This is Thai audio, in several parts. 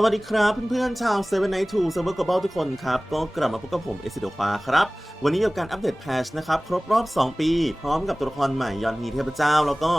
สวัสดีครับเพื่อนๆชาว Seven Night to Server Global ทุกคนครับ ก็กลับมาพบกับผม เอซิโดควาครับ วันนี้กับการอัปเดตแพชนะครับ ครบรอบ 2 ปี พร้อมกับตัวละครใหม่ยอนฮีเทพเจ้า แล้วก็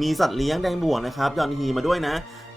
มีสัตว์เลี้ยงแดงบวกนะครับ ยอนฮีมาด้วยนะ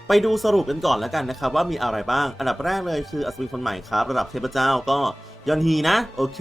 ไปดูสรุปกันก่อนแล้วกันนะครับ ว่ามีอะไรบ้าง อันดับแรกเลยคืออัศวินคนใหม่ครับ ระดับเทพเจ้าก็ยอนฮีนะ โอเค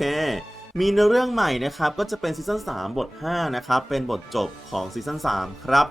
มีเนื้อเรื่องใหม่นะครับก็จะเป็นซีซั่น3บท5นะครับเป็นบทจบของซีซั่น3ครับ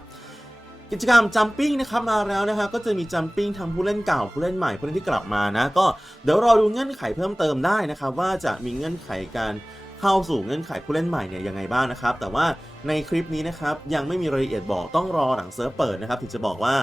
กิจกรรมจัมปิ้งนะครับมาแล้วนะฮะก็จะมีจัมปิ้งทำผู้เล่นเก่าผู้เล่นใหม่ผู้เล่นที่กลับมานะก็เดี๋ยวรอดูเงื่อนไขเพิ่มเติมได้นะครับว่าจะมีเงื่อนไขการเข้าสู่เงื่อนไขผู้เล่นใหม่เนี่ยยังไงบ้างนะครับ แต่ว่าในคลิปนี้นะครับยังไม่มีรายละเอียดบอกต้องรอหลังเซิร์ฟเปิดนะครับถึงจะบอกว่า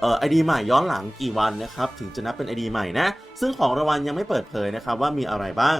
เอ่อไอดีใหม่ย้อนหลังกี่วันนะครับถึงจะนับเป็นไอดีใหม่นะซึ่งของรางวัลยังไม่เปิดเผยนะครับว่ามีอะไรบ้าง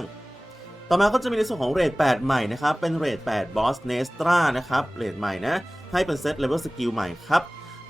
ต่อมาก็จะมีในส่วนของเรท8ใหม่นะครับเป็นเรท8 Boss n e s t r a นะครับเรทใหม่นะให้เป็นเซต Level Skill ใหม่ครับ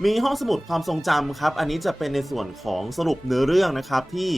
มีห้องสมุดความทรงจำครับ อันนี้จะเป็นในส่วนของสรุปเนื้อเรื่องนะครับที่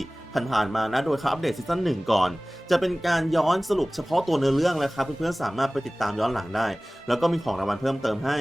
ผ่านๆมานะโดยเขาอัปเดตซีซั่น1ก่อน จะเป็นการย้อนสรุปเฉพาะตัวเนื้อเรื่องแล้วครับเพื่อนๆสามารถไปติดตามย้อนหลังได้ แล้วก็มีของรางวัลเพิ่มเติมให้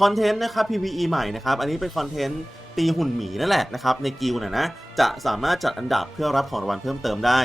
คอนเทนต์นะครับ PVE ใหม่นะครับอันนี้เป็นคอนเทนต์ตีหุ่นหมีนั่นแหละนะครับในกิลด์นะนะจะสามารถจัดอันดับเพื่อรับของรางวัลเพิ่มเติมได้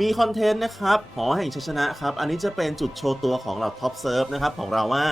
มีคอนเทนต์นะครับหอแห่งชัยชนะครับ อันนี้จะเป็นจุดโชว์ตัวของเราท็อปเซิร์ฟนะครับของเราว่า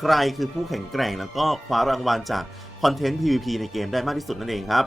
ใครคือผู้แข่งแกร่งแล้วก็คว้ารางวัลจากคอนเทนต์ PVP ในเกมได้มากที่สุดนั่นเองครับ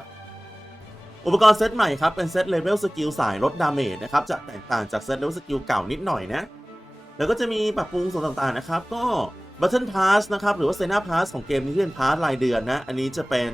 อุปกรณ์เซตใหม่ครับ เป็นเซตเลเวลสกิลสายลดดาเมจนะครับ จะแตกต่างจากเซตเลเวลสกิลเก่านิดหน่อยนะ แล้วก็จะมีปรับปรุงส่วนต่างๆนะครับ ก็ Button Pass นะครับ หรือว่า Sena Pass ของเกมนี้ที่เป็นพาร์ทรายเดือนนะ อันนี้จะเป็น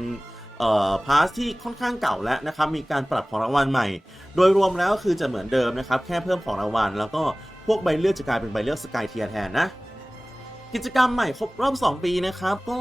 เอ่อพาสที่ค่อนข้างเก่าแล้วนะครับ มีการปรับของรางวัลใหม่ โดยรวมแล้วคือจะเหมือนเดิมนะครับ แค่เพิ่มของรางวัล แล้วก็พวกใบเลือกจะกลายเป็นใบเลือกสกายเทียแทนนะ กิจกรรมใหม่ครบรอบ 2 ปีนะครับก็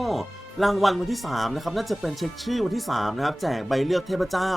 รางวัลวันที่ 3 นะครับ น่าจะเป็นเช็คชื่อวันที่ 3 นะครับ แจกใบเลือกเทพเจ้า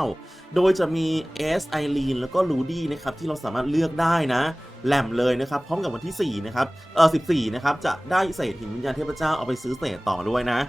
โดยจะมีเอสไอรีนแล้วก็ลูดี้นะครับ ที่เราสามารถเลือกได้นะแหลมเลยนะครับ พร้อมกับวันที่ 4 นะครับเออ14 นะครับ จะได้เศษหินวิญญาณเทพเจ้าเอาไปซื้อเศษต่อด้วยนะ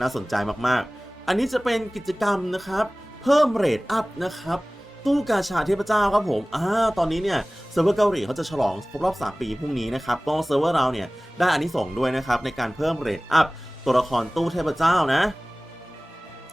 น่าสนใจมากๆ อันนี้จะเป็นกิจกรรมนะครับ เพิ่มเรทอัพนะครับ ตู้กาชาเทพเจ้าครับผมอ่าตอนนี้เนี่ยเซิร์ฟเวอร์เกาหลีเขาจะฉลองครบรอบ 3 ปีพรุ่งนี้นะครับก็เซิร์ฟเวอร์เราเนี่ยได้อันนี้ส่งด้วยนะครับในการเพิ่มเรทอัพตัวละครตู้เทพเจ้านะ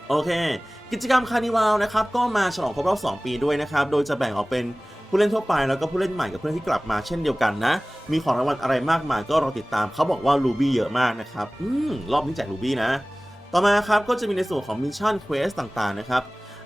โอเค กิจกรรมคานิวาลนะครับก็มาฉลองครบรอบ 2 ปีด้วยนะครับโดยจะแบ่งออกเป็นผู้เล่นทั่วไปแล้วก็ผู้เล่นใหม่กับผู้เล่นที่กลับมาเช่นเดียวกันนะ มีของรางวัลอะไรมากมายก็รอติดตามเขาบอกว่าลูบี้เยอะมากนะครับ อืมรอบนี้แจกลูบี้นะ ต่อมาครับก็จะมีในส่วนของมิชชั่นเควสต่างๆนะครับ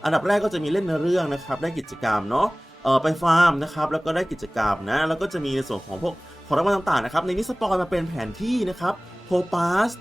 อันดับแรกก็จะมีเล่นเนื้อเรื่องนะครับได้กิจกรรมเนาะเออไปฟาร์มนะครับแล้วก็ได้กิจกรรมนะแล้วก็จะมีในส่วนของพวกของรางวัลต่างๆนะครับในนี้สปอยมาเป็นแผนที่นะครับโทปาส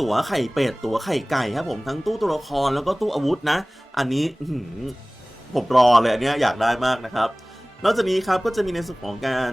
ตั๋วไข่เป็ดตั๋วไข่ไก่ครับผมทั้งตู้ตัวละครแล้วก็ตู้อาวุธนะ อันนี้ผมรอเลยอันเนี้ยอยากได้มากนะครับนอกจากนี้ครับก็จะมีในส่วนของการ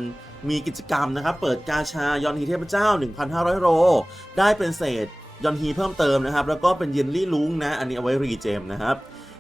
มีกิจกรรมนะครับ เปิดกาชายอนฮีเทพเจ้า 1,500 โรได้เป็นเศษยอนฮีเพิ่มเติมนะครับ แล้วก็เป็นเยนลี่ลุงนะ อันนี้เอาไว้รีเจมนะครับ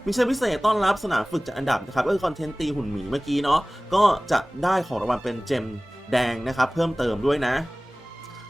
มิชชั่นพิเศษต้อนรับสนามฝึกจากอันดับนะครับก็คือคอนเทนต์ตีหุ่นหมีเมื่อกี้เนาะก็จะได้ของรางวัลเป็นเจมแดงนะครับเพิ่มเติมด้วยนะ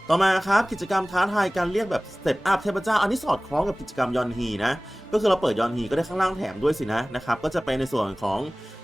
ต่อมาครับกิจกรรมท้าทายการเรียกแบบสเต็ปอัพเทพเจ้าอันนี้สอดคล้องกับกิจกรรมยอนฮีนะก็คือเราเปิดยอนฮีก็ได้ข้างล่างแถมด้วยสินะนะครับก็จะเป็นในส่วนของ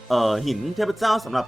เอ่อหินเทพเจ้าสำหรับ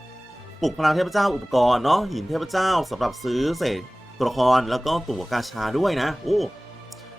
ปลุกพลังเทพเจ้าอุปกรณ์เนาะหินเทพเจ้าสำหรับซื้อเศษตัวละครแล้วก็ตั๋วกาชาด้วยนะโอ้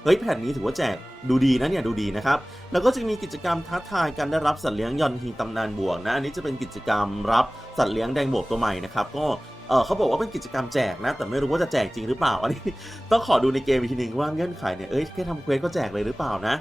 เฮ้ยแผ่นนี้ถือว่าแจกดูดีนะเนี่ยดูดีนะครับ แล้วก็จะมีกิจกรรมท้าทายการได้รับสัตว์เลี้ยงยอนฮีตำนานบวกนะ อันนี้จะเป็นกิจกรรมรับสัตว์เลี้ยงแดงบวกตัวใหม่นะครับก็เออเขาบอกว่าเป็นกิจกรรมแจกนะ แต่ไม่รู้ว่าจะแจกจริงหรือเปล่าอันนี้ต้องขอดูในเกมอีกทีหนึงว่าเงื่อนไขเนี่ยเอ้ยแค่ทำเควสก็แจกเลยหรือเปล่านะ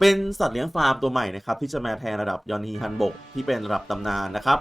เป็นสัตว์เลี้ยงฟาร์มตัวใหม่นะครับที่จะมาแทนระดับยอนฮีฮันบกที่เป็นระดับตำนานนะครับ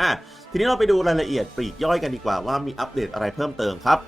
อะทีนี้เราไปดูรายละเอียดปลีกย่อยกันดีกว่าว่ามีอัปเดตอะไรเพิ่มเติมครับ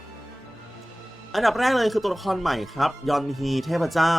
อันดับแรกเลยคือตัวละครใหม่ครับยอนฮีเทพเจ้า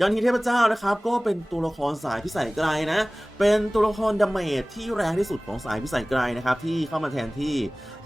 ยอนฮีเทพเจ้านะครับก็เป็นตัวละครสายพิสัยไกลนะ เป็นตัวละครดาเมจที่แรงที่สุดของสายพิสัยไกลนะครับที่เข้ามาแทนที่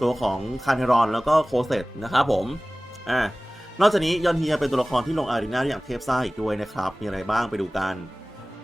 ตัวของคานเทรอนแล้วก็โคเซตนะครับผมอ่านอกจากนี้ยอนฮียังเป็นตัวละครที่ลงอารีนาได้อย่างเทพซ่าอีกด้วยนะครับมีอะไรบ้างไปดูกัน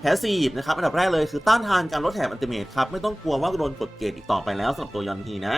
แพสซีฟนะครับอันดับแรกเลยคือต้านทานการลดแถบอันติเมทครับไม่ต้องกลัวว่าโดนกดเกรดอีกต่อไปแล้วสำหรับตัวยอนฮีนะ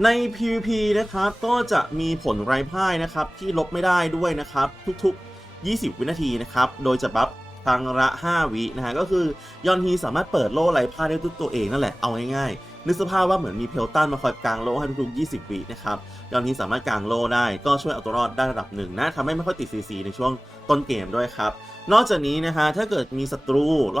ใน PVP นะครับก็จะมีผลไร้พ่ายนะครับที่ลบไม่ได้ด้วยนะครับทุกๆ 20 วินาทีนะครับโดยจะบัฟครั้งละ 5 วินะฮะก็คือยอนฮีสามารถเปิดโล่ไร้พ่ายได้ด้วยตัวเองนั่นแหละเอาง่ายๆนึกสภาพว่าเหมือนมีเพลตันมาคอยกางโล่ให้ทุกๆ20 วินะครับยอนฮีสามารถกางโล่ได้ก็ช่วยเอาตัวรอดได้ระดับหนึ่งนะทำให้ไม่ค่อยติด CC ในช่วงต้นเกมด้วยครับนอกจากนี้นะฮะถ้าเกิดมีศัตรูร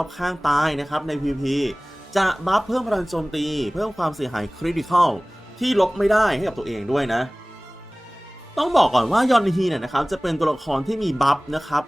อบข้างตายนะครับใน PVP จะบัฟเพิ่มพลังโจมตี เพิ่มความเสียหายคริติคอล ที่ลบไม่ได้ให้กับตัวเองด้วยนะ ต้องบอกก่อนว่ายอนฮีเนี่ยนะครับจะเป็นตัวละครที่มีบัฟนะครับ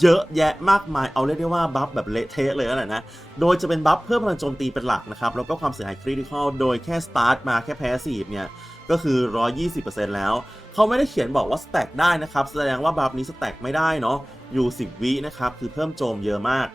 เยอะแยะมากมายเอาเรียกได้ว่าบัฟแบบเละเทะเลยนั่นแหละนะ โดยจะเป็นบัฟเพิ่มพลังโจมตีเป็นหลักนะครับ แล้วก็ความเสียหายคริติคอลโดยแค่สตาร์ทมาแค่แพสซีฟเนี่ย ก็คือ 120%แล้ว เขาไม่ได้เขียนบอกว่าสแต็กได้นะครับ แสดงว่าบัฟนี้สแต็กไม่ได้เนาะอยู่ 10 วินะครับ คือเพิ่มโจมเยอะมาก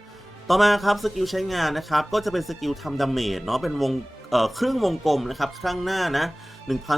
ต่อมาครับสกิลใช้งานนะครับ ก็จะเป็นสกิลทำดาเมจเนาะเป็นวง เอ่อครึ่งวงกลมนะครับข้างหน้านะ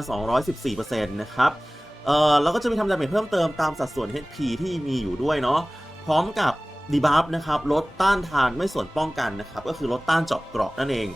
1,214%นะครับเอ่อแล้วก็จะมีทำดาเมจเพิ่มเติมตามสัดส่วน HP ที่มีอยู่ด้วยเนาะพร้อมกับดีบัฟนะครับลดต้านทานไม่ส่วนป้องกันนะครับก็คือลดต้านเจาะเกราะนั่นเอง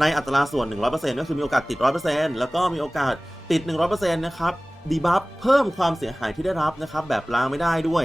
ในอัตราส่วน 100%ก็คือมีโอกาสติด 100%แล้วก็มีโอกาสติด 100%นะครับดีบัฟเพิ่มความเสียหายที่ได้รับนะครับแบบล้างไม่ได้ด้วย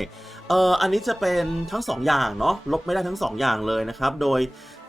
เอ่ออันนี้จะเป็นทั้ง 2 อย่างเนาะลบไม่ได้ทั้ง 2 อย่างเลยนะครับ โดย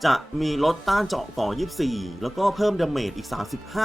จะมีลดต้านเจาะก่อ 24 แล้วก็เพิ่มดาเมจอีก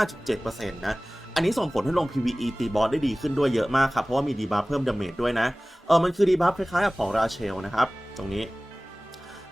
35.7%นะ อันนี้ส่งผลให้ลง PVE ตีบอสได้ดีขึ้นด้วยเยอะมากครับ เพราะว่ามีดีบัฟเพิ่มดาเมจด้วยนะ เออมันคือดีบัฟคล้ายๆกับของราเชลนะครับ ตรงนี้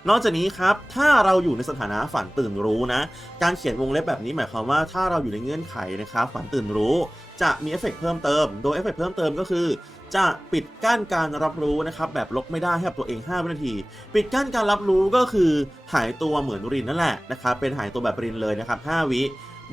นอกจากนี้ครับ ถ้าเราอยู่ในสถานะฝันตื่นรู้นะ การเขียนวงเล็บแบบนี้หมายความว่าถ้าเราอยู่ในเงื่อนไขนะครับฝันตื่นรู้ จะมีเอฟเฟกต์เพิ่มเติม โดยเอฟเฟกต์เพิ่มเติมก็คือ จะปิดกั้นการรับรู้นะครับแบบลบไม่ได้ให้กับตัวเอง5วินาที ปิดกั้นการรับรู้ก็คือหายตัวเหมือนรินนั่นแหละนะครับเป็นหายตัวแบบรินเลยนะครับ 5 วิ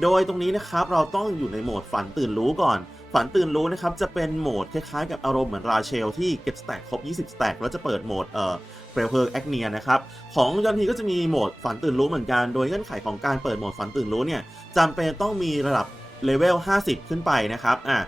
โดยตรงนี้นะครับเราต้องอยู่ในโหมดฝันตื่นรู้ก่อน ฝันตื่นรู้นะครับจะเป็นโหมดคล้ายๆกับอารมณ์เหมือนราเชลที่เก็บสแต็กครบ 20สแต็กแล้วจะเปิดโหมดเอ่อเปลวเพลิงแอคเนียนะครับของยอนทีก็จะมีโหมดฝันตื่นรู้เหมือนกัน โดยเงื่อนไขของการเปิดโหมดฝันตื่นรู้เนี่ยจำเป็นต้องมีระดับเลเวล 50 ขึ้นไปนะครับอะ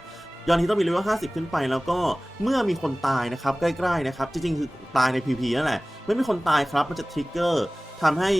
ยอนทีต้องมีเลเวล50 ขึ้นไป แล้วก็เมื่อมีคนตายนะครับใกล้ๆนะครับจริงๆคือตายใน PP นั่นแหละไม่มีคนตายครับมันจะทริกเกอร์ทำให้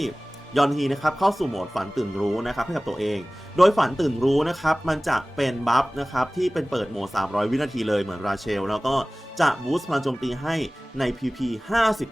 ยอนฮีนะครับเข้าสู่โหมดฝันตื่นรู้นะครับให้กับตัวเอง โดยฝันตื่นรู้นะครับมันจะเป็นบัฟนะครับที่เป็นเปิดโหมด 300 วินาทีเลยเหมือนราเชล แล้วก็จะบูสต์พลังโจมตีให้ใน PP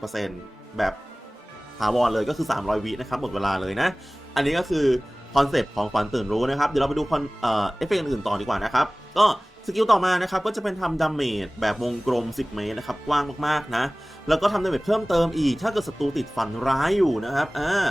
50%แบบถาวรเลยก็คือ 300 วินะครับหมดเวลาเลยนะ อันนี้ก็คือคอนเซปต์ของฝันตื่นรู้นะครับ เดี๋ยวเราไปดูคอนเอฟเฟกต์อื่นๆต่อดีกว่านะครับ ก็ สกิลต่อมานะครับก็จะเป็นทำดาเมจแบบวงกลม 10 เมตรนะครับกว้างมากๆนะ แล้วก็ทำดาเมจเพิ่มเติมอีก ถ้าเกิดศัตรูติดฝันร้ายอยู่นะครับอ่า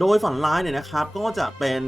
โดยฝันร้ายเนี่ยนะครับก็จะเป็น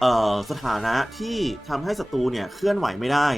เอ่อสถานะที่ทำให้ศัตรูเนี่ยเคลื่อนไหวไม่ได้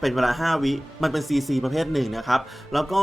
เป็นเวลา 5 วิ มันเป็น CC ประเภทหนึ่งนะครับ แล้วก็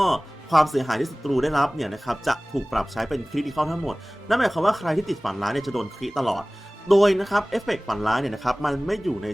ความเสียหายที่ศัตรูได้รับเนี่ยนะครับจะถูกปรับใช้เป็นคริติคอลทั้งหมด นั่นหมายความว่าใครที่ติดฝันร้ายเนี่ยจะโดนคริตลอด โดยนะครับเอฟเฟกต์ฝันร้ายเนี่ยนะครับมันไม่อยู่ใน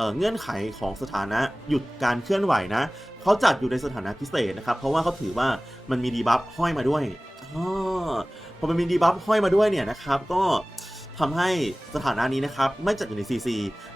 เเงื่อนไขของสถานะหยุดการเคลื่อนไหวนะเขาจัดอยู่ในสถานะพิเศษนะครับ เพราะว่าเขาถือว่ามันมีดีบัฟห้อยมาด้วยอพอมันมีดีบัฟห้อยมาด้วยเนี่ยนะครับ ก็ทำให้สถานะนี้นะครับ ไม่จัดอยู่ใน CC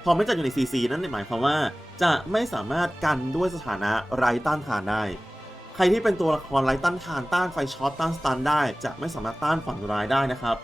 พอไม่จัดอยู่ใน CC นั่นหมายความว่า จะไม่สามารถกันด้วยสถานะไร้ต้านทานได้ใครที่เป็นตัวละครไร้ต้านทานต้านไฟช็อตต้านสตันได้ จะไม่สามารถต้านฝันร้ายได้นะครับ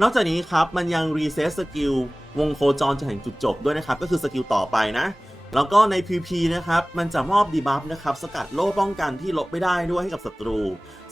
นอกจากนี้ครับมันยังรีเซ็ตสกิล วงโคจรจะเห็นจุดจบด้วยนะครับ ก็คือสกิลต่อไปนะ แล้วก็ใน PP นะครับ มันจะมอบดีบัฟนะครับ สกัดโล่ป้องกันที่ลบไม่ได้ด้วยให้กับศัตรู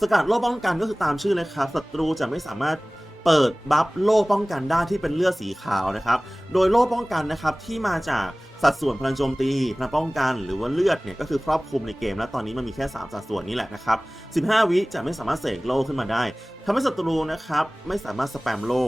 สกัดโล่ป้องกันก็คือตามชื่อเลยครับศัตรูจะไม่สามารถเปิดบัฟโล่ป้องกันได้ที่เป็นเลือดสีขาวนะครับ โดยโล่ป้องกันนะครับที่มาจากสัดส่วนพลังโจมตีพลังป้องกันหรือว่าเลือดเนี่ยก็คือครอบคลุมในเกม แล้วตอนนี้มันมีแค่ 3 สัดส่วนนี้แหละนะครับ 15 วิจะไม่สามารถเสกโล่ขึ้นมาได้ทำให้ศัตรูนะครับไม่สามารถสแปมโล่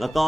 แล้วก็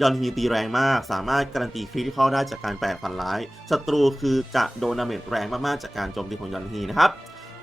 ยอนฮีตีแรงมาก สามารถการันตีคริติคอลได้จากการแปลฝันร้าย ศัตรูคือจะโดนดาเมจแรงมากๆจากการโจมตีของยอนฮีนะครับ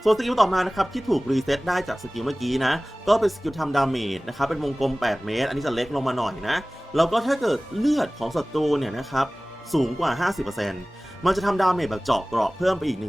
ส่วนสกิลต่อมานะครับที่ถูกรีเซ็ตได้จากสกิลเมื่อกี้นะ ก็เป็นสกิลทำดาเมจนะครับเป็นวงกลม 8 เมตร อันนี้จะเล็กลงมาหน่อยนะ แล้วก็ถ้าเกิดเลือดของศัตรูเนี่ยนะครับสูงกว่า 50%มันจะทำดาเมจแบบเจาะเกราะเพิ่มไปอีก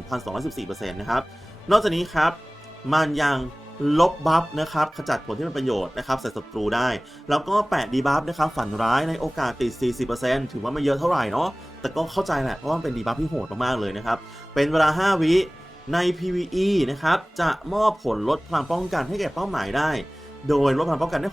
1,214%นะครับ นอกจากนี้ครับ มันยัง ลบบัฟนะครับขจัดผลที่เป็นประโยชน์นะครับใส่ศัตรูได้ แล้วก็แปะดีบัฟนะครับฝันร้ายในโอกาสติด 40%ถือว่าไม่เยอะเท่าไหร่เนาะแต่ก็เข้าใจแหละเพราะว่ามันเป็นดีบัฟที่โหดมากๆเลยนะครับ เป็นเวลา 5 วิใน PVE นะครับจะมอบผลลดพลังป้องกันให้แก่เป้าหมายได้ โดยลดพลังป้องกันได้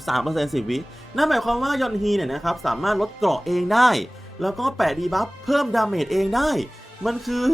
68.3% 10วินั่นหมายความว่ายอนฮีเนี่ยนะครับสามารถลดเกราะเองได้ แล้วก็แปะดีบัฟเพิ่มดาเมจเองได้ มันคือ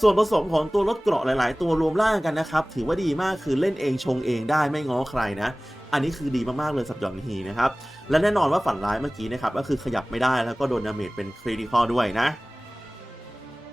ส่วนผสมของตัวลดเกราะหลาย ๆ ตัวรวมร่างกันนะครับ ถือว่าดีมากคือเล่นเองชงเองได้ไม่ง้อใครนะ อันนี้คือดีมาก ๆ เลยสำหรับยอนฮีนะครับ และแน่นอนว่าฝันร้ายเมื่อกี้นะครับ ก็คือขยับไม่ได้แล้วก็โดนดาเมจเป็นคริติคอลด้วยนะ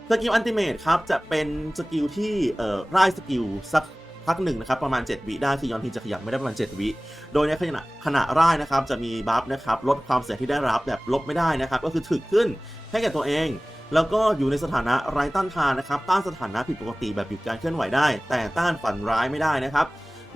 สกิลอันติเมตครับจะเป็นสกิลที่เอ่อไล่สกิลสักพักหนึ่งนะครับประมาณ 7 วิได้คือยอนทีจะขยับไม่ได้ประมาณ 7 วิ โดยในขณะขณะร่ายนะครับจะมีบัฟนะครับลดความเสียที่ได้รับแบบลบไม่ได้นะครับก็คือถึกขึ้นให้แก่ตัวเอง แล้วก็อยู่ในสถานะไร้ต้านทานนะครับต้านสถานะผิดปกติแบบหยุดการเคลื่อนไหวได้ แต่ต้านฝันร้ายไม่ได้นะครับ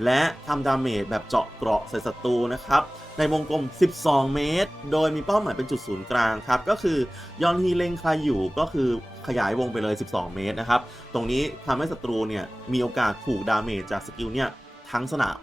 และทำดาเมจแบบเจาะเกราะใส่ศัตรูนะครับในวงกลม 12 เมตร โดยมีเป้าหมายเป็นจุดศูนย์กลางครับ ก็คือยอนฮีเลงใครอยู่ก็คือขยายวงไปเลย 12 เมตรนะครับ ตรงนี้ทำให้ศัตรูเนี่ยมีโอกาสถูกดาเมจจากสกิลเนี่ยทั้งสนาม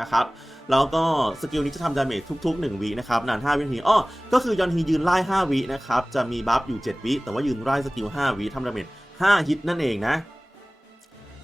นะครับ แล้วก็สกิลนี้จะทำดาเมจทุก ๆ 1วินะครับนาน 5 วินาทีอ้อก็คือยอนฮียืนไล่ 5 วินะครับ จะมีบัฟอยู่ 7 วิ แต่ว่ายืนไล่สกิล 5 วิทำดาเมจ5ฮิตนั่นเองนะ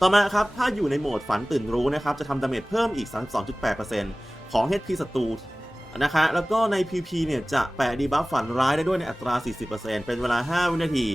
ต่อมาครับ ถ้าอยู่ในโหมดฝันตื่นรู้นะครับ จะทำดาเมจเพิ่มอีก 32.8%ของ HP ศัตรูนะคะ แล้วก็ใน PP เนี่ยจะแปะดีบัฟฝันร้ายได้ด้วยในอัตรา 40%เป็นเวลา 5 วินาที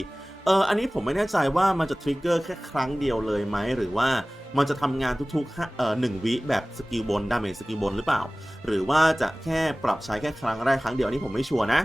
เออ อันนี้ผมไม่แน่ใจว่ามันจะทริกเกอร์แค่ครั้งเดียวเลยไหมหรือว่า มันจะทำงานทุกๆห้าเอ่อหนึ่งวิแบบสกิลบนดาเมจสกิลบนหรือเปล่า หรือว่าจะแค่ปรับใช้แค่ครั้งแรกครั้งเดียวนี้ผมไม่ชัวร์นะ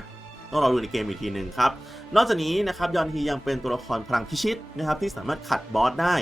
ต้องรอดูในเกมอีกทีหนึ่งครับ นอกจากนี้นะครับยอนฮียังเป็นตัวละครพลังพิชิตนะครับที่สามารถขัดบอสได้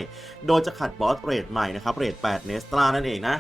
โดยจะขัดบอสเรทใหม่นะครับเรท8เนสตรานั่นเองนะ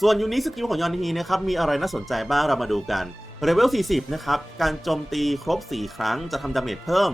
ส่วนยูนิสกิลของยอนฮีนะครับมีอะไรน่าสนใจบ้างเรามาดูกันเลเวล40 นะครับ การโจมตีครบ 4 ครั้งจะทำดาเมจเพิ่ม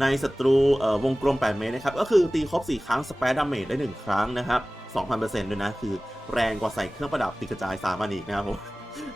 ในศัตรูวงกลม 8 เมตรนะครับ ก็คือตีครบ 4 ครั้งสเปรดดาเมจได้ 1 ครั้งนะครับ 2,000%ด้วยนะ คือแรงกว่าใส่เครื่องประดับติดกระจาย3อันอีกนะครับผม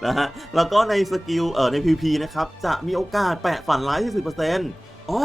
นะฮะแล้วก็ในสกิลเอ่อใน PVP นะครับ จะมีโอกาสแปะฝันร้ายที่10%อ๋อ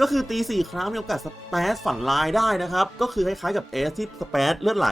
ก็คือตี4ครั้งมีโอกาสสเปซฝันลายได้นะครับ ก็คือคล้ายๆกับเอสที่สเปซเลือดไหล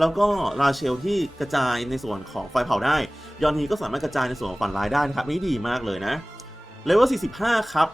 แล้วก็ราเชลที่กระจายในส่วนของไฟเผาได้ ยอนฮีก็สามารถกระจายในส่วนของฝันร้ายได้นะครับนี่ดีมากเลยนะเลเวล45 ครับ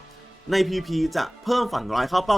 ใน PP จะเพิ่มฝันร้ายเข้าเป้า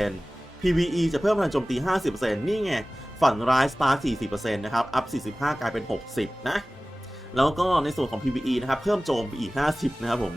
20% PVE จะเพิ่มพลังโจมตี 50%นี่ไง ฝันร้ายสตาร์40%นะครับ อัพ 45 กลายเป็น 60 นะ แล้วก็ในส่วนของ PVE นะครับ เพิ่มโจมไปอีก 50 นะครับผม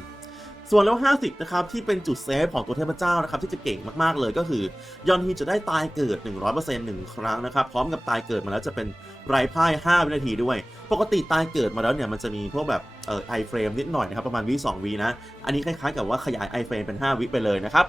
ส่วนแล้ว 50 นะครับที่เป็นจุดเซฟของตัวเทพเจ้านะครับที่จะเก่งมากๆเลยก็คือยอนฮีจะได้ตายเกิด 100%หนึ่งครั้งนะครับพร้อมกับตายเกิดมาแล้วจะเป็นไร้พ่าย 5 วินาทีด้วย ปกติตายเกิดมาแล้วเนี่ยมันจะมีพวกแบบเอ่อไอเฟรมนิดหน่อยนะครับประมาณวิ2วินะ อันนี้คล้ายๆกับว่าขยายไอเฟรมเป็น 5 วิไปเลยนะครับ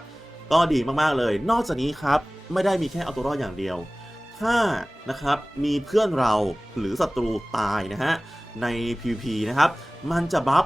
ก็ดีมากๆเลย นอกจากนี้ครับไม่ได้มีแค่เอาตัวรอดอย่างเดียว ถ้านะครับมีเพื่อนเราหรือศัตรูตายนะฮะใน PVP นะครับมันจะบัฟ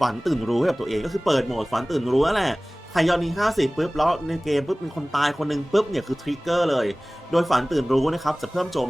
ฝันตื่นรู้ให้กับตัวเองก็คือเปิดโหมดฝันตื่นรู้นั่นแหละไฮยอนนี50ปุ๊บแล้วในเกมปุ๊บมีคนตายคนหนึ่งปุ๊บเนี่ยคือทริกเกอร์เลย โดยฝันตื่นรู้นะครับจะเพิ่มโจม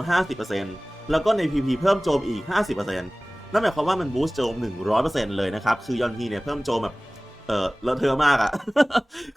50%แล้วก็ใน PP เพิ่มโจมอีก 50%นั่นหมายความว่ามันบูสต์โจม 100%เลยนะครับคือยอนฮีเนี่ยเพิ่มโจมแบบ เออเลอะเทอะมากอะ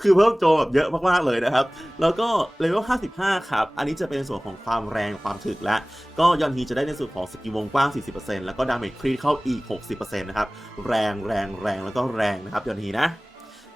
คือเพิ่มโจมแบบเยอะมากๆเลยนะครับ แล้วก็เลเวล 55 ครับ อันนี้จะเป็นส่วนของความแรงความถึกและ ก็ยอนฮีจะได้ในส่วนของสกิลวงกว้าง 40%แล้วก็ดาเมจครีดเข้าอีก 60%นะครับ แรงแรงแรงแล้วก็แรงนะครับยอนฮีนะ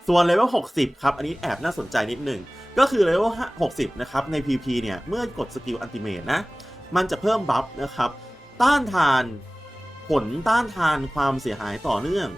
ส่วนเลเวล 60 ครับ อันนี้แอบน่าสนใจนิดหนึ่ง ก็คือเลเวล 60 นะครับ ใน PP เนี่ย เมื่อกดสกิลอันติเมตนะ มันจะเพิ่มบัฟนะครับ ต้านทานผลต้านทานความเสียหายต่อเนื่อง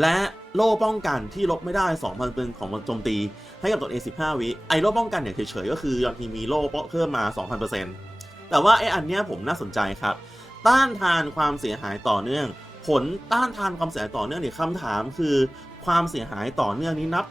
และโล่ป้องกันที่ลบไม่ได้ 2,000เป็นของมันโจมตี ให้กับตัวเอง15 วิ ไอโล่ป้องกันเนี่ยเฉยๆก็คือยอนทีมีโล่เพิ่มมา 2,000%แต่ว่าไอ้อันเนี้ยผมน่าสนใจครับ ต้านทานความเสียหายต่อเนื่อง ผลต้านทานความเสียหายต่อเนื่องเนี่ยคำถามคือ ความเสียหายต่อเนื่องนี้นับ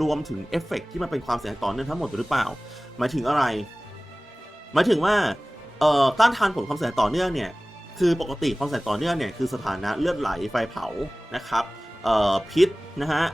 รวมถึงเอฟเฟกต์ที่มันเป็นความเสียหายต่อเนื่องทั้งหมดหรือเปล่า หมายถึงอะไร หมายถึงว่าเอ่อต้านทานผลความเสียหายต่อเนื่องเนี่ยคือปกติความเสียหายต่อเนื่องเนี่ยคือสถานะเลือดไหลไฟเผานะครับ เอ่อพิษนะฮะ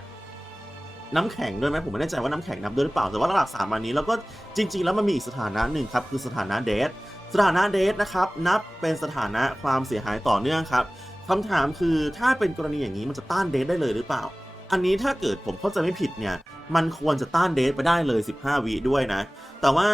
น้ำแข็งด้วยไหมผมไม่แน่ใจว่าน้ำแข็งนับด้วยหรือเปล่า แต่ว่าหลักสามอันนี้แล้วก็จริง ๆ แล้วมันมีอีกสถานะหนึ่งครับคือสถานะเดทสถานะเดทนะครับนับเป็นสถานะความเสียหายต่อเนื่องครับคำถามคือถ้าเป็นกรณีอย่างนี้มันจะต้านเดทได้เลยหรือเปล่า อันนี้ถ้าเกิดผมเข้าใจไม่ผิดเนี่ยมันควรจะต้านเดทไปได้เลย 15 วิด้วยนะ แต่ว่า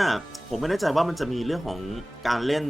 ผมไม่แน่ใจว่ามันจะมีเรื่องของการเล่น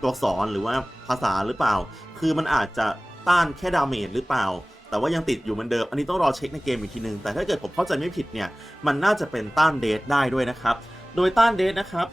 ตัวอักษรหรือว่าภาษาหรือเปล่า คือมันอาจจะต้านแค่ดาเมจหรือเปล่า แต่ว่ายังติดอยู่เหมือนเดิม อันนี้ต้องรอเช็คในเกมอีกทีนึง แต่ถ้าเกิดผมเข้าใจไม่ผิดเนี่ย มันน่าจะเป็นต้านเดทได้ด้วยนะครับ โดยต้านเดทนะครับ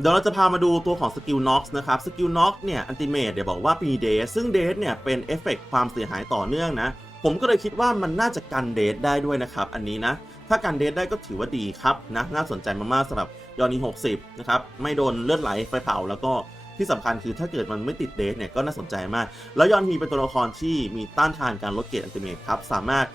เดี๋ยวเราจะพามาดูตัวของสกิลน็อกนะครับ สกิลน็อกเนี่ยอันติเมตเดี๋ยวบอกว่ามีเดทซึ่งเดทเนี่ยเป็นเอฟเฟกต์ความเสียหายต่อเนื่องนะ ผมก็เลยคิดว่ามันน่าจะกันเดทได้ด้วยนะครับ อันนี้นะ ถ้ากันเดทได้ก็ถือว่าดีครับนะ น่าสนใจมากๆสำหรับยอนี60 นะครับ ไม่โดนเลือดไหลไฟเผาแล้วก็ ที่สำคัญคือถ้าเกิดมันไม่ติดเดทเนี่ยก็น่าสนใจมาก แล้วยอนฮีเป็นตัวละครที่มีต้านทานการลดเกรดอันติเมตครับสามารถ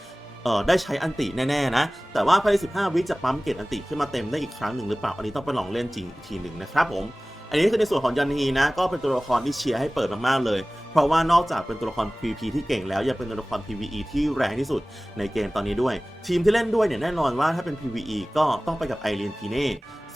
เออได้ใช้อันติแน่ๆนะ แต่ว่าภายใน 15 วิจะปั๊มเกรดอันติขึ้นมาเต็มได้อีกครั้งหนึ่งหรือเปล่า อันนี้ต้องไปลองเล่นจริงอีกทีหนึ่งนะครับผม อันนี้คือในส่วนของยอนฮีนะ ก็เป็นตัวละครที่เชียร์ให้เปิดมากๆเลย เพราะว่านอกจากเป็นตัวละคร PVP ที่เก่งแล้วยังเป็นตัวละคร PVE ที่แรงที่สุดในเกมตอนนี้ด้วย ทีมที่เล่นด้วยเนี่ยแน่นอนว่าถ้าเป็น PVE ก็ต้องไปกับไอรีนพีเน่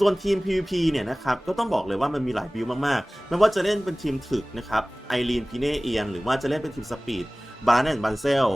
ส่วนทีม PVP เนี่ยนะครับก็ต้องบอกเลยว่ามันมีหลายบิลมากๆ ไม่ว่าจะเล่นเป็นทีมถึกนะครับไอรีนพีเนเอียนหรือว่าจะเล่นเป็นทีมสปีดบาร์แนนบันเซล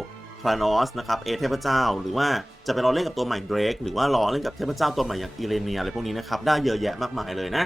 คลานอสนะครับเอเทพเจ้า หรือว่าจะไปรอเล่นกับตัวใหม่เดรกหรือว่ารอเล่นกับเทพเจ้าตัวใหม่อย่างอีเรเนียอะไรพวกนี้นะครับได้เยอะแยะมากมายเลยนะ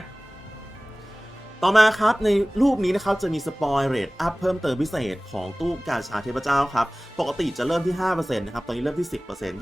ต่อมาครับในรูปนี้นะครับจะมีสปอยเรทอัพเพิ่มเติมพิเศษของตู้กาชาเทพเจ้าครับ ปกติจะเริ่มที่ 5%นะครับ ตอนนี้เริ่มที่ 10%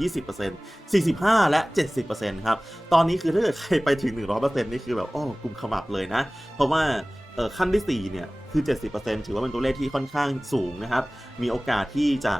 20% 45 และ 70%ครับ ตอนนี้คือถ้าเกิดใครไปถึง 100%นี่คือแบบอ้อกลุ่มขมับเลยนะ เพราะว่าขั้นที่ 4 เนี่ยคือ 70%ถือว่าเป็นตัวเลขที่ค่อนข้างสูงนะครับ มีโอกาสที่จะ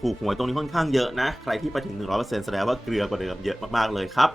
ถูกหวยตรงนี้ค่อนข้างเยอะนะ ใครที่ไปถึง 100%แสดงว่าเกลือกว่าเดิมเยอะมากๆเลยครับ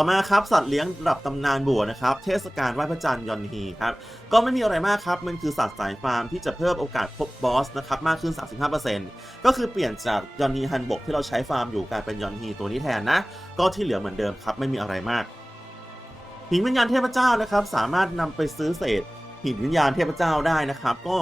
ต่อมาครับสัตว์เลี้ยงระดับตำนานบัวนะครับเทศกาลไหว้พระจันทร์ยอนฮีครับก็ไม่มีอะไรมากครับมันคือสัตว์สายฟาร์มที่จะเพิ่มโอกาสพบบอสนะครับมากขึ้น 35%ก็คือเปลี่ยนจากยอนฮีฮันบกที่เราใช้ฟาร์มอยู่กลายเป็นยอนฮีตัวนี้แทนนะ ก็ที่เหลือเหมือนเดิมครับไม่มีอะไรมากหินวิญญาณเทพเจ้านะครับสามารถนำไปซื้อเศษหินวิญญาณเทพเจ้าได้นะครับ ก็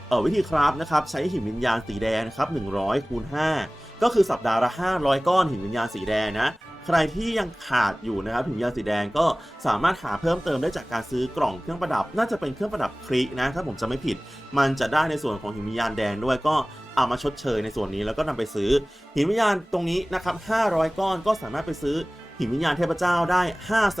เออวิธีคราฟนะครับใช้หินวิญญาณสีแดงนะครับ100คูณ5ก็คือสัปดาห์ละ500 ก้อนหินวิญญาณสีแดงนะ ใครที่ยังขาดอยู่นะครับหินวิญญาณสีแดงก็สามารถหาเพิ่มเติมได้จากการซื้อกล่องเครื่องประดับ น่าจะเป็นเครื่องประดับคลินะถ้าผมจำไม่ผิด มันจะได้ในส่วนของหินวิญญาณแดงด้วยก็เอามาชดเชยในส่วนนี้แล้วก็นำไปซื้อหินวิญญาณตรงนี้นะครับ500 ก้อนก็สามารถไปซื้อหินวิญญาณเทพเจ้าได้ 5 เศ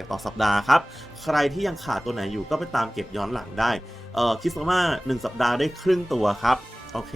ษต่อสัปดาห์ครับ ใครที่ยังขาดตัวไหนอยู่ก็ไปตามเก็บย้อนหลังได้ เอ่อคิดซะว่า1สัปดาห์ได้ครึ่งตัวครับ โอเค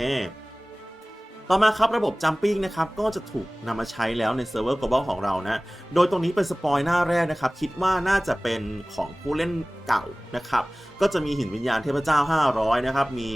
ต่อมาครับระบบจัมปิ้งนะครับก็จะถูกนำมาใช้แล้วในเซิร์ฟเวอร์ global ของเรานะ โดยตรงนี้เป็นสปอยหน้าแรกนะครับ คิดว่าน่าจะเป็นของผู้เล่นเก่านะครับ ก็จะมีหินวิญญาณเทพเจ้า 500 นะครับ มี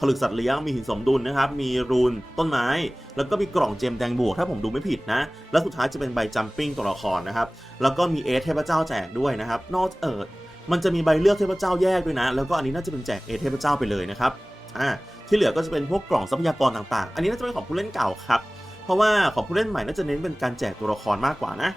ผลึกสัตว์เลี้ยง มีหินสมดุลนะครับ มีรูนต้นไม้ แล้วก็มีกล่องเจมแดงบวก ถ้าผมดูไม่ผิดนะ แล้วสุดท้ายจะเป็นใบจัมปิ้งตัวละครนะครับ แล้วก็มีเอสเทพเจ้าแจกด้วยนะครับ นอกเออมันจะมีใบเลือกเทพเจ้าแยกด้วยนะ แล้วก็อันนี้น่าจะเป็นแจกเอสเทพเจ้าไปเลยนะครับ อ่า ที่เหลือก็จะเป็นพวกกล่องทรัพยากรต่างๆ อันนี้น่าจะเป็นของผู้เล่นเก่าครับ เพราะว่าของผู้เล่นใหม่น่าจะเน้นเป็นการแจกตัวละครมากกว่านะ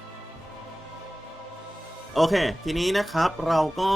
โอเค ทีนี้นะครับเราก็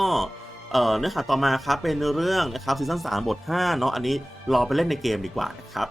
เนื้อหาต่อมาครับเป็นเรื่องนะครับซีซั่น3บท5เนาะอันนี้รอไปเล่นในเกมดีกว่านะครับ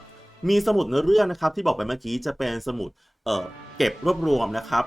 มีสมุดเนื้อเรื่องนะครับที่บอกไปเมื่อกี้จะเป็นสมุดเเก็บรวบรวมนะครับ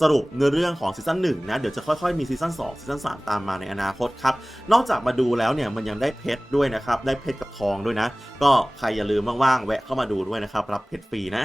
สรุปเนื้อเรื่องของซีซั่น1นะ เดี๋ยวจะค่อยๆ มีซีซั่น2ซีซั่น3ตามมาในอนาคตครับ นอกจากมาดูแล้วเนี่ย มันยังได้เพชรด้วยนะครับ ได้เพชรกับทองด้วยนะ ก็ใครอย่าลืมว่างๆ แวะเข้ามาดูด้วยนะครับ รับเพชรฟรีนะ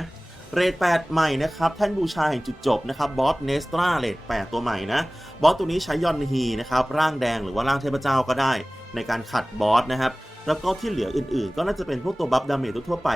เรท8ใหม่นะครับแท่นบูชาแห่งจุดจบนะครับบอสเนสตราเรท8ตัวใหม่นะบอสตัวนี้ใช้ยอนฮีนะครับร่างแดงหรือว่าร่างเทพเจ้าก็ได้ ในการขัดบอสนะครับแล้วก็ที่เหลืออื่นๆ ก็น่าจะเป็นพวกตัวบัฟดาเมจทั่วๆไป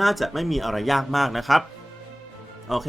น่าจะไม่มีอะไรยากมากนะครับ โอเค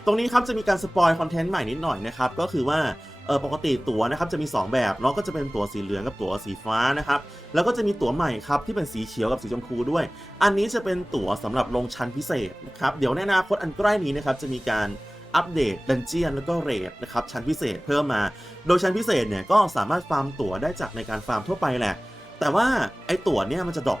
ตรงนี้ครับจะมีการสปอยคอนเทนต์ใหม่นิดหน่อยนะครับก็คือว่าเออปกติตั๋วนะครับจะมี 2 แบบเนาะก็จะเป็นตั๋วสีเหลืองกับตั๋วสีฟ้านะครับแล้วก็จะมีตั๋วใหม่ครับที่เป็นสีเขียวกับสีชมพูด้วย อันนี้จะเป็นตั๋วสำหรับลงชั้นพิเศษนะครับเดี๋ยวในอนาคตอันใกล้นี้นะครับจะมีการอัปเดตดันเจียนแล้วก็เรทนะครับชั้นพิเศษเพิ่มมา โดยชั้นพิเศษเนี่ยก็สามารถฟาร์มตั๋วได้จากในการฟาร์มทั่วไปแหละ แต่ว่าไอ้ตั๋วเนี่ยมันจะดรอป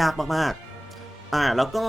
ยากมากๆอ่าแล้วก็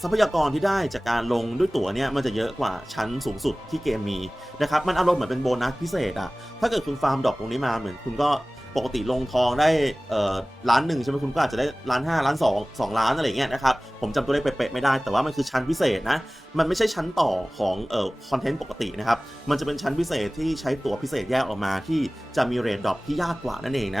ทรัพยากรที่ได้จากการลงด้วยตั๋วเนี่ยมันจะเยอะกว่าชั้นสูงสุดที่เกมมีนะครับมันอารมณ์เหมือนเป็นโบนัสพิเศษอะถ้าเกิดคุณฟาร์มดอปตรงนี้มาเหมือนคุณก็ปกติลงทองได้เออล้านหนึ่งใช่ไหมคุณก็อาจจะได้ล้านห้าล้านสองสองล้านอะไรเงี้ยนะครับผมจำตัวเลขเป๊ะๆไม่ได้ แต่ว่ามันคือชั้นพิเศษนะ มันไม่ใช่ชั้นต่อของเอ่อคอนเทนต์ปกตินะครับ มันจะเป็นชั้นพิเศษที่ใช้ตั๋วพิเศษแยกออกมาที่จะมีเรทดรอปที่ยากกว่านั่นเองน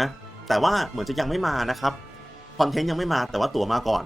ะ แต่ว่าเหมือนจะยังไม่มานะครับคอนเทนต์ยังไม่มาแต่ว่าตั๋วมาก่อน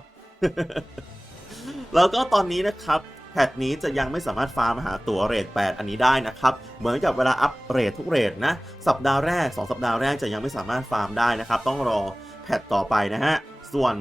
แล้วก็ตอนนี้นะครับแพทนี้จะยังไม่สามารถฟาร์มหาตั๋วเรท8อันนี้ได้นะครับ เหมือนกับเวลาอัปเรททุกเรทนะ สัปดาห์แรก 2 สัปดาห์แรกจะยังไม่สามารถฟาร์มได้นะครับ ต้องรอแพทต่อไปนะฮะ ส่วน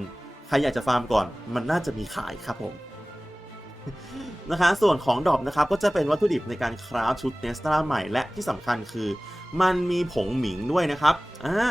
ใครอยากจะฟาร์มก่อน มันน่าจะมีขายครับผมนะคะส่วนของดอปนะครับก็จะเป็นวัตถุดิบในการคราฟชุดเนสตราใหม่และที่สำคัญคือ มันมีผงหมิงด้วยนะครับอ่า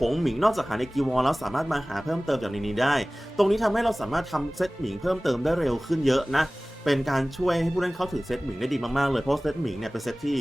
ผงหมิงนอกจากหาในกีวอลแล้วสามารถมาหาเพิ่มเติมจากในนี้ได้ ตรงนี้ทำให้เราสามารถทำเซตหมิงเพิ่มเติมได้เร็วขึ้นเยอะนะ เป็นการช่วยให้ผู้เล่นเข้าถึงเซตหมิงได้ดีมากๆเลย เพราะเซตหมิงเนี่ยเป็นเซตที่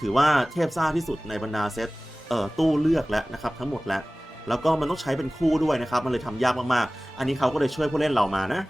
ถือว่าเทพซ่าที่สุดในบรรดาเซตเอ่อตู้เลือกแล้วนะครับทั้งหมดแล้ว แล้วก็มันต้องใช้เป็นคู่ด้วยนะครับ มันเลยทำยากมากๆ อันนี้เขาก็เลยช่วยผู้เล่นเรามานะ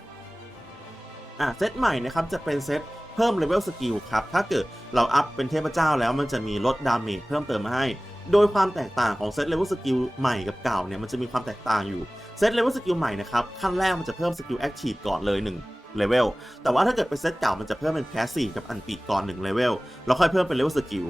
อะเซตใหม่นะครับจะเป็นเซตเพิ่มเลเวลสกิลครับ ถ้าเกิดเราอัพเป็นเทพเจ้าแล้วมันจะมีลดดาเมจเพิ่มเติมมาให้ โดยความแตกต่างของเซตเลเวลสกิลใหม่กับเก่าเนี่ยมันจะมีความแตกต่างอยู่เซตเลเวลสกิลใหม่นะครับขั้นแรกมันจะเพิ่มสกิลแอคทีฟก่อนเลย1เลเวลแต่ว่าถ้าเกิดเป็นเซตเก่ามันจะเพิ่มเป็นแพสซีฟกับอันติก่อน1เลเวลแล้วค่อยเพิ่มเป็นเลเวลสกิล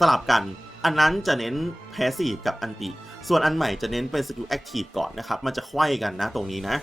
สลับกัน อันนั้นจะเน้นแพสซีฟกับอันติส่วนอันใหม่จะเน้นเป็นสกิลแอคทีฟก่อนนะครับ มันจะไขว้กันนะตรงนี้นะ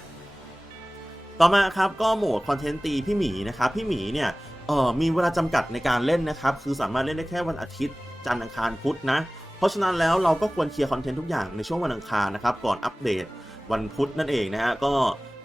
ต่อมาครับก็โหมดคอนเทนต์ตีพี่หมีนะครับ พี่หมีเนี่ยเออมีเวลาจำกัดในการเล่นนะครับ คือสามารถเล่นได้แค่วันอาทิตย์จันทร์อังคารพุธนะ เพราะฉะนั้นแล้วเราก็ควรเคลียร์คอนเทนต์ทุกอย่างในช่วงวันอังคารนะครับ ก่อนอัปเดตวันพุธนั่นเองนะฮะก็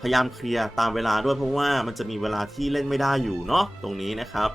พยายามเคลียร์ตามเวลาด้วยเพราะว่ามันจะมีเวลาที่เล่นไม่ได้อยู่เนาะตรงนี้นะครับ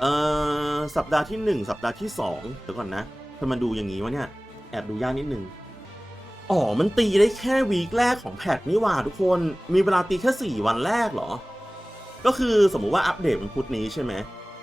เอ่อสัปดาห์ที่ 1 สัปดาห์ที่2เดี๋ยวก่อนนะทำไมมันดูอย่างนี้วะเนี่ยแอบดูยากนิดนึงอ๋อ มันตีได้แค่วีคแรกของแพทนี่หว่าทุกคน มีเวลาตีแค่ 4 วันแรกเหรอ ก็คือสมมุติว่าอัปเดตวันพุธนี้ใช่ไหม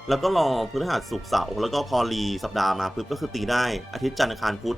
แล้วก็รอพฤหัสศุกเสาร์แล้วก็พอรีสัปดาห์มาปุ๊บก็คือตีได้อาทิตย์จันทร์อังคารพุธ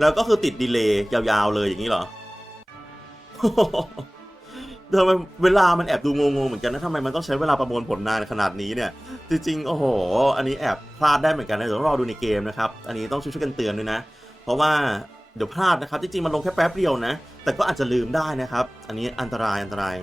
แล้วก็คือติดดีเลย์ยาวๆเลยอย่างนี้เหรอทำไมเวลามันแอบดูงงๆเหมือนกันนะทำไมมันต้องใช้เวลาประมวลผลนานขนาดนี้เนี่ย จริงๆ โอ้โห อันนี้แอบพลาดได้เหมือนกันนะเดี๋ยวต้องรอดูในเกมนะครับ อันนี้ต้องช่วยๆกันเตือนด้วยนะ เพราะว่าเดี๋ยวพลาดนะครับ จริงๆ มันลงแค่แป๊บเดียวนะ แต่ก็อาจจะลืมได้นะครับ อันนี้อันตรายอันตราย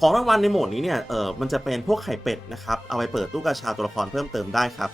ของรางวัลในโหมดนี้เนี่ยเออมันจะเป็นพวกไข่เป็ดนะครับเอาไปเปิดตู้กาชาตัวละครเพิ่มเติมได้ครับ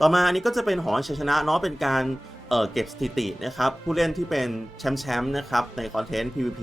ต่อมาอันนี้ก็จะเป็นหอชัยชนะเนาะเป็นการเเก็บสถิตินะครับผู้เล่นที่เป็นแชมป์แชมป์นะครับในคอนเทนต์ PVP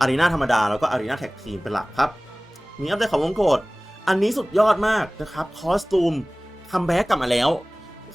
อารีนาธรรมดาแล้วก็อารีนาแท็กทีมเป็นหลักครับมีอัปเดตของวงโกดอันนี้สุดยอดมากนะครับคอสตูมคัมแบ็กกลับมาแล้ว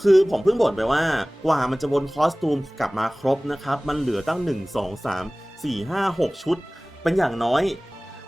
คือผมเพิ่งบ่นไปว่ากว่ามันจะวนคอสตูมกลับมาครบนะครับ มันเหลือตั้ง 1 2 3 4 5 6 ชุด เป็นอย่างน้อย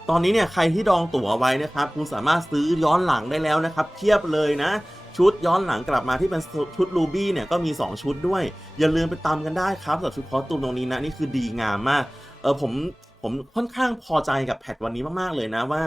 ตอนนี้เนี่ยใครที่ดองตั๋วไว้นะครับ คุณสามารถซื้อย้อนหลังได้แล้วนะครับเทียบเลยนะ ชุดย้อนหลังกลับมาที่เป็นชุดรูบี้เนี่ยก็มี 2 ชุดด้วย อย่าลืมไปตามกันได้ครับสำหรับชุดคอสตูมตรงนี้นะนี่คือดีงามมากเออผมผมค่อนข้างพอใจกับแพทวันนี้มากๆเลยนะว่า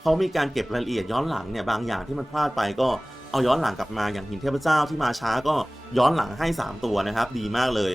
เขามีการเก็บรายละเอียดย้อนหลังเนี่ยบางอย่างที่มันพลาดไปก็เอาย้อนหลังกลับมาอย่างหินเทพเจ้าที่มาช้าก็ย้อนหลังให้ 3 ตัวนะครับ ดีมากเลย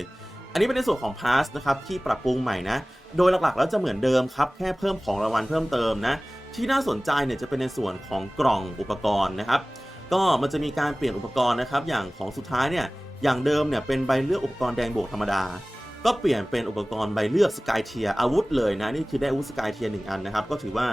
อันนี้เป็นในส่วนของพาสนะครับที่ปรับปรุงใหม่นะ โดยหลักๆ แล้วจะเหมือนเดิมครับ แค่เพิ่มของรางวัลเพิ่มเติมนะ ที่น่าสนใจเนี่ยจะเป็นในส่วนของกล่องอุปกรณ์นะครับ ก็มันจะมีการเปลี่ยนอุปกรณ์นะครับ อย่างของสุดท้ายเนี่ย อย่างเดิมเนี่ยเป็นใบเลือกอุปกรณ์แดงบวกธรรมดา ก็เปลี่ยนเป็นอุปกรณ์ใบเลือกสกายเทียอาวุธเลยนะ นี่คือได้อาวุธสกายเทียหนึ่งอันนะครับ ก็ถือว่า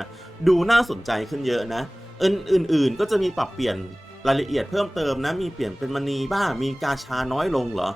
ดูน่าสนใจขึ้นเยอะนะ อื่นอื่นๆก็จะมีปรับเปลี่ยนรายละเอียดเพิ่มเติมนะ มีเปลี่ยนเป็นมณีบ้าง มีกาชาน้อยลงเหรอ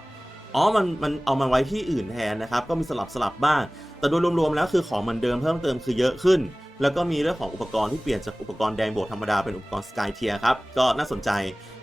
อ๋อ มัน มันเอามาไว้ที่อื่นแทนนะครับ ก็มีสลับสลับบ้าง แต่โดยรวมๆแล้วคือของเหมือนเดิมเพิ่มเติมคือเยอะขึ้น แล้วก็มีเรื่องของอุปกรณ์ที่เปลี่ยนจากอุปกรณ์แดงโบกธรรมดาเป็นอุปกรณ์สกายเทียครับ ก็น่าสนใจ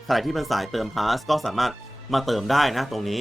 ใครที่เป็นสายเติมพาสก็สามารถมาเติมได้นะตรงนี้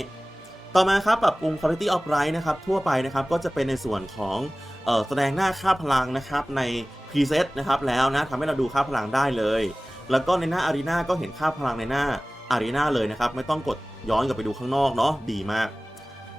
ต่อมาครับปรับปรุง Quality of Light นะครับทั่วไปนะครับก็จะเป็นในส่วนของออแสดงหน้าค่าพลังนะครับใน Preset นะครับแล้วนะทำให้เราดูค่าพลังได้เลย แล้วก็ในหน้า Arena ก็เห็นค่าพลังในหน้า Arena เลยนะครับไม่ต้องกด ย้อนกลับไปดูข้างนอกเนาะดีมาก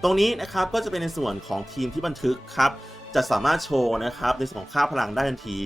ตรงนี้นะครับก็จะเป็นในส่วนของทีมที่บันทึกครับจะสามารถโชว์นะครับในส่วนของค่าพลังได้ทันที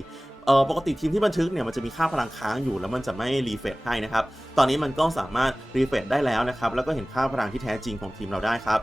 เออปกติทีมที่บันทึกเนี่ยมันจะมีค่าพลังค้างอยู่แล้วมันจะไม่รีเฟรชให้นะครับ ตอนนี้มันก็สามารถรีเฟรชได้แล้วนะครับ แล้วก็เห็นค่าพลังที่แท้จริงของทีมเราได้ครับ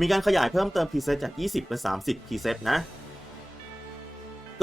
มีการขยายเพิ่มเติมพรีเซตจาก 20 เป็น 30พรีเซตนะ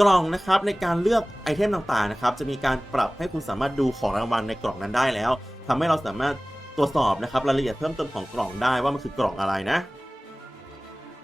กล่องนะครับในการเลือกไอเทมต่างๆนะครับจะมีการปรับให้คุณสามารถดูของรางวัลในกล่องนั้นได้แล้วทำให้เราสามารถ ตรวจสอบนะครับรายละเอียดเพิ่มเติมของกล่องได้ว่ามันคือกล่องอะไรนะ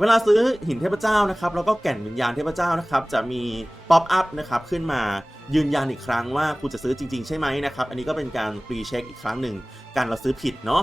เวลาซื้อหินเทพเจ้านะครับแล้วก็แก่นวิญญาณเทพเจ้านะครับ จะมีป๊อปอัพนะครับขึ้นมายืนยันอีกครั้งว่าคุณจะซื้อจริง ๆ ใช่ไหมนะครับ อันนี้ก็เป็นการรีเช็คอีกครั้งหนึ่งการเราซื้อผิดเนาะ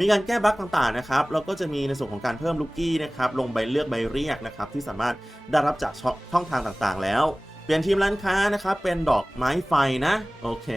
มีการแก้บั๊กต่างๆนะครับแล้วก็จะมีในส่วนของการเพิ่มลูกกี้นะครับลงใบเลือกใบเรียกนะครับที่สามารถได้รับจากช่องทางต่างๆ แล้ว เปลี่ยนทีมร้านค้านะครับเป็นดอกไม้ไฟนะโอเค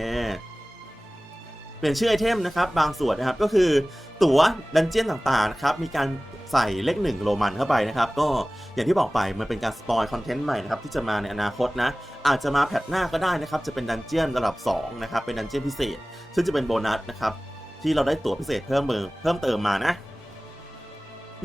เปลี่ยนชื่อไอเทมนะครับบางส่วนนะครับก็คือตั๋วดันเจี้ยนต่างๆนะครับมีการใส่เลขหนึ่งโรมันเข้าไปนะครับก็อย่างที่บอกไปมันเป็นการสปอยคอนเทนต์ใหม่นะครับที่จะมาในอนาคตนะอาจจะมาแพทหน้าก็ได้นะครับจะเป็นดันเจี้ยนระดับ2นะครับเป็นดันเจี้ยนพิเศษ ซึ่งจะเป็นโบนัสนะครับที่เราได้ตั๋วพิเศษเพิ่มเติมเพิ่มเติมมานะ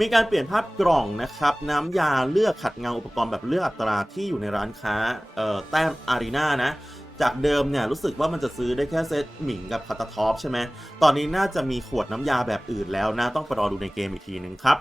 มีการเปลี่ยนภาพกล่องนะครับน้ำยาเลือกขัดเงาอุปกรณ์แบบเลือกอัตราที่อยู่ในร้านค้าเอ่อแต้มอารีนานะ จากเดิมเนี่ยรู้สึกว่ามันจะซื้อได้แค่เซตหมิงกับคาตาท็อปใช่ไหมตอนนี้น่าจะมีขวดน้ำยาแบบอื่นแล้วนะ ต้องไปรอดูในเกมอีกทีหนึ่งครับ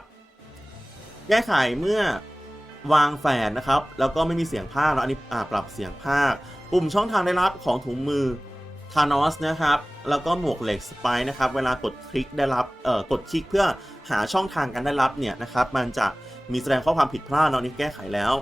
แก้ไขเมื่อวางแฝนนะครับ แล้วก็ไม่มีเสียงภาคแล้วอันนี้ปรับเสียงภาค ปุ่มช่องทางได้รับของถุงมือทานอสนะครับ แล้วก็หมวกเหล็กสไปนะครับ เวลากดคลิกได้รับ เอ่อ กดคลิกเพื่อหาช่องทางการได้รับเนี่ยนะครับ มันจะมีแสดงข้อความผิดพลาดเนาะนี่แก้ไขแล้ว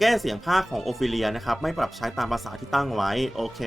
แก้เสียงภาคของโอฟิเลียนะครับ ไม่ปรับใช้ตามภาษาที่ตั้งไว้ โอเค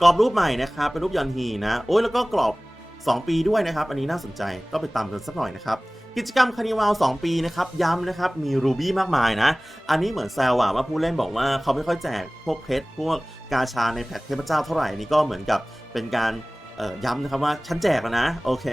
กรอบรูปใหม่นะครับ เป็นรูปยอนฮีนะ โอ้ยแล้วก็กรอบ 2 ปีด้วยนะครับ อันนี้น่าสนใจก็ไปตามกันสักหน่อยนะครับ กิจกรรมคานิวาล2ปีนะครับ ย้ำนะครับ มีรูบี้มากมายนะ อันนี้เหมือนแซวอะว่าผู้เล่นบอกว่าเขาไม่ค่อยแจกพวกเพชรพวกกาชาในแพทเทพเจ้าเท่าไหร่นนี้ก็เหมือนกับเป็นการ เอ่อย้ำนะครับว่าฉันแจกแล้วนะ โอเค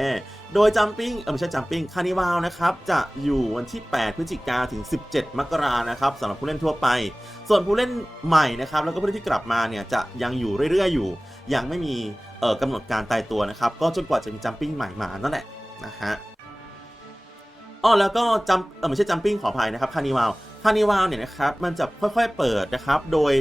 โดยจัมปิ้งเออไม่ใช่จัมปิ้งคานิวาลนะครับ จะอยู่วันที่ 8 พฤศจิกาถึง 17 มกรานะครับสำหรับผู้เล่นทั่วไป ส่วนผู้เล่นใหม่นะครับ แล้วก็ผู้เล่นที่กลับมาเนี่ยจะยังอยู่เรื่อย ๆ อยู่ ยังไม่มีเอ่อกำหนดการตายตัวนะครับ ก็จนกว่าจะมีจัมปิ้งใหม่มานั่นแหละนะฮะอ๋อแล้วก็จัมเออไม่ใช่จัมปิ้งขออภัยนะครับคานิวาลคานิวาลเนี่ยนะครับมันจะค่อยๆเปิดนะครับโดย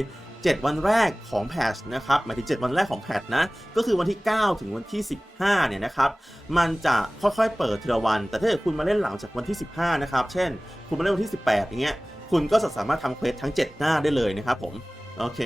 7 วันแรกของแพทชนะครับหมายถึง 7 วันแรกของแพทนะ ก็คือวันที่ 9 ถึงวันที่ 15 เนี่ยนะครับ มันจะค่อยๆเปิดทีละวัน แต่ถ้าเกิดคุณมาเล่นหลังจากวันที่ 15 นะครับ เช่น คุณมาเล่นวันที่ 18 อย่างเงี้ย คุณก็จะสามารถทำเควสทั้ง 7 หน้าได้เลยนะครับผม โอเค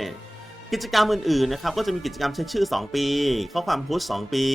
กิจกรรมอื่นๆ นะครับ ก็จะมีกิจกรรมเช็คชื่อ 2 ปี ข้อความพุช2 ปี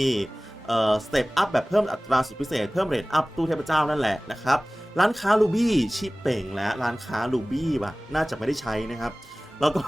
เอ่อสเต็ปอัพแบบเพิ่มอัตราสุดพิเศษ เพิ่มเรทอัพตู้เทพเจ้านั่นแหละนะครับ ร้านค้าลูบี้ชิปเป่งและร้านค้าลูบี้ว่ะ น่าจะไม่ได้ใช้นะครับ แล้วก็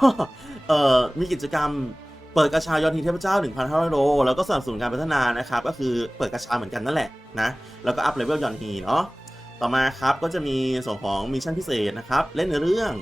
เอ่อมีกิจกรรมเปิดกระชายอนทีเทพเจ้า 1,500 โล แล้วก็สนับสนุนการพัฒนานะครับ ก็คือเปิดกระชาเหมือนกันนั่นแหละนะ แล้วก็อัพเลเวลยอนทีเนาะ ต่อมาครับก็จะมีส่วนของมิชชั่นพิเศษนะครับ เล่นในเรื่อง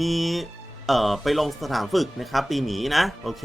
มีเอ่อไปลงสถานฝึกนะครับตีหมีนะ โอเค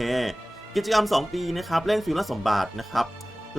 กิจกรรม 2 ปีนะครับ เล่นฟิลล์สมบัตินะครับ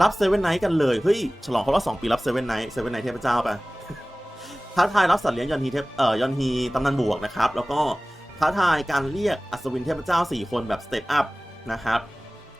รับเซเว่นไนท์กันเลย เฮ้ย ฉลองครบรอบ2ปีรับเซเว่นไนท์เซเว่นไนท์เทพเจ้าไปท้าทายรับสัตว์เลี้ยงยอนฮีเทพเอ่อยอนฮีตำนานบวกนะครับ แล้วก็ ท้าทายการเรียกอัศวินเทพเจ้า 4 คนแบบสเตปอัพนะครับ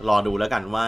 รอดูแล้วกันว่า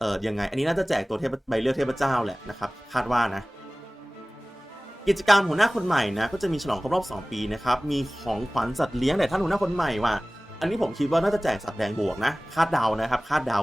เออยังไง อันนี้น่าจะแจกตัวเทพใบเลือกเทพเจ้าแหละนะครับ คาดว่านะ กิจกรรมหัวหน้าคนใหม่นะก็จะมีฉลองครบรอบ 2 ปีนะครับ มีของขวัญสัตว์เลี้ยงแต่ท่านหัวหน้าคนใหม่ว่ะ อันนี้ผมคิดว่าน่าจะแจกสัตว์แดงบวกนะ คาดเดานะครับ คาดเดา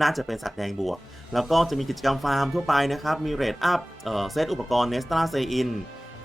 น่าจะเป็นสัตว์แดงบวก แล้วก็จะมีกิจกรรมฟาร์มทั่วไปนะครับ มีเรทอัพเอ่อเซตอุปกรณ์เนสตาเซอิน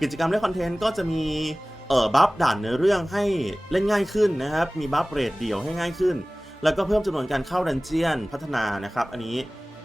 กิจกรรมและคอนเทนต์ก็จะมี เอ่อบัฟด่านเนื้อเรื่องให้เล่นง่ายขึ้นนะครับ มีบัฟเรทเดี่ยวให้ง่ายขึ้น แล้วก็เพิ่มจำนวนการเข้าดันเจียนพัฒนานะครับ อันนี้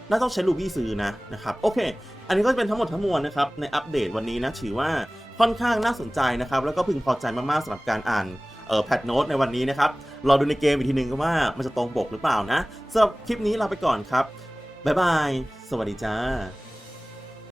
น่าต้องใช้ลูบี้ซื้อนะนะครับโอเค อันนี้ก็จะเป็นทั้งหมดทั้งมวลนะครับในอัปเดตวันนี้นะถือว่าค่อนข้างน่าสนใจนะครับ แล้วก็พึงพอใจมากๆสำหรับการอ่านเออแพทโน้ตในวันนี้นะครับรอดูในเกมอีกทีหนึ่งก็ว่ามันจะตรงปกหรือเปล่านะสำหรับคลิปนี้ลาไปก่อนครับบ๊ายบาย สวัสดีจ้า